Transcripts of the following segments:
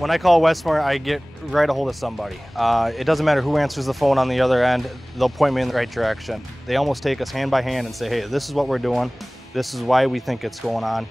When I call Westmor, I get right a hold of somebody. Uh, it doesn't matter who answers the phone on the other end, they'll point me in the right direction. They almost take us hand by hand and say, hey, this is what we're doing, this is why we think it's going on.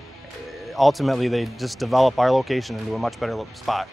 Ultimately, they just develop our location into a much better spot.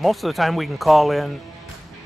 Most of the time we can call in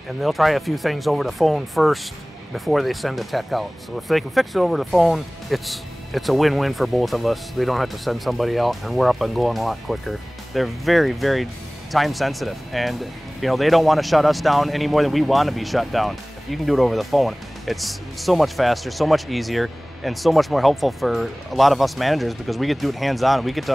and they'll try a few things over the phone first before they send a tech out. So if they can fix it over the phone, it's it's a win-win for both of us. They don't have to send somebody out and we're up and going a lot quicker. They're very, very time sensitive and you know they don't want to shut us down any more than we want to be shut down. If you can do it over the phone, it's so much faster, so much easier, and so much more helpful for a lot of us managers because we get to do it hands-on. We get to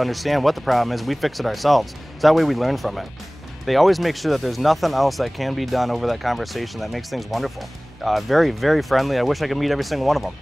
understand what the problem is. We fix it ourselves. So that way we learn from it. They always make sure that there's nothing else that can be done over that conversation that makes things wonderful. Uh, very, very friendly. I wish I could meet every single one of them.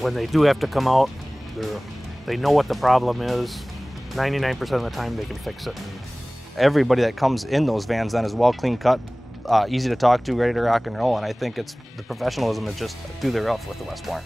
When they do have to come out, they know what the problem is. 99% of the time they can fix it. Everybody that comes in those vans then is well clean cut, uh, easy to talk to, ready to rock and roll, and I think it's the professionalism is just through the roof with the Westmor.